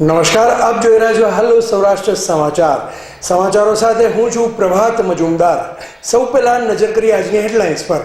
નમસ્કાર, આપ જોઈ રહ્યા છો હેલો સૌરાષ્ટ્ર સમાચાર. સમાચારો સાથે હું છું પ્રભાત મજુમદાર. સૌ પહેલાં નજર કરી આજની હેડલાઇન્સ પર.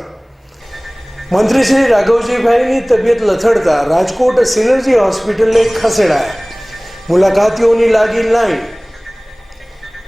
મંત્રી શ્રી રાઘવજીભાઈની તબિયત લથડતા રાજકોટ સિનર્જી હોસ્પિટલને ખસેડાયા. મુલાકાતીઓની લાગી લાઈન.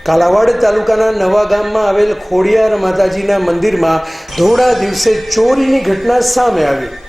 કાલાવાડ તાલુકાના નવા ગામમાં આવેલ ખોડિયાર માતાજીના મંદિરમાં ધોળા દિવસે ચોરીની ઘટના સામે આવી.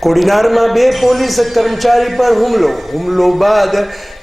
કોડીનારમાં બે પોલીસ કર્મચારી પર હુમલો. હુમલો બાદ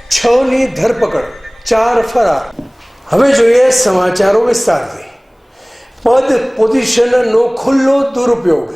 છ ની ધરપકડ, ચાર ફરાર. હવે જોઈએ સમાચારો વિસ્તારથી. પદ પોઝિશનનો ખુલ્લો દુરુપયોગ.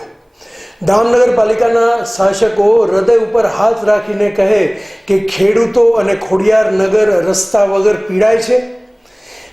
દામનગર પાલિકાના શાસકો હૃદય ઉપર હાથ રાખીને કહે કે ખેડૂતો અને ખોડિયાર નગર રસ્તા વગર પીડાય છે.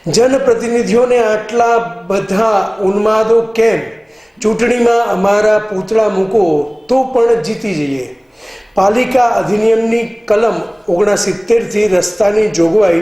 જનપ્રતિનિધિઓને આટલા બધા ઉન્માદો કેમ? ચૂંટણીમાં અમારા પૂતળા મૂકો તો પણ જીતી જઈએ. પાલિકા અધિનિયમની કલમ ઓગણસિત્તેરથી રસ્તાની જોગવાઈ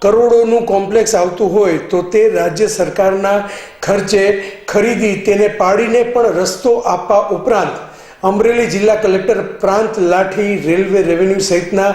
કરોડોનું કોમ્પ્લેક્સ આવતું હોય તો તે રાજ્ય સરકારના ખર્ચે ખરીદી તેને પાડીને પણ રસ્તો આપવા ઉપરાંત અમરેલી જિલ્લા કલેક્ટર પ્રાંત લાઠી રેલવે રેવન્યુ સહિતના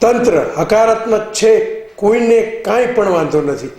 તંત્ર હકારાત્મક છે, કોઈને કાંઈ પણ વાંધો નથી.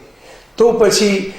તો પછી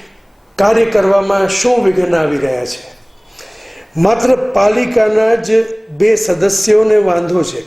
કાર્ય કરવામાં શું વિઘ્ન આવી રહ્યા છે? માત્ર પાલિકાના જ બે સદસ્યોને વાંધો છે.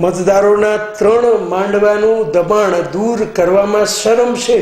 મતદારોના ત્રણ માંડવાનું દબાણ દૂર કરવામાં શરમ છે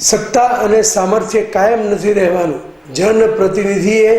સત્તા અને સામર્થ્ય કાયમ નથી રહેવાનું. જનપ્રતિનિધિએ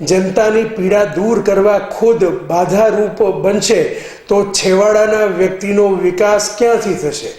જનતાની પીડા દૂર કરવા ખુદ બાધારૂપ બનશે તો છેવાડાના વ્યક્તિનો વિકાસ ક્યાંથી થશે?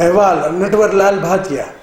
અહેવાલ નટવરલાલ ભાતિયા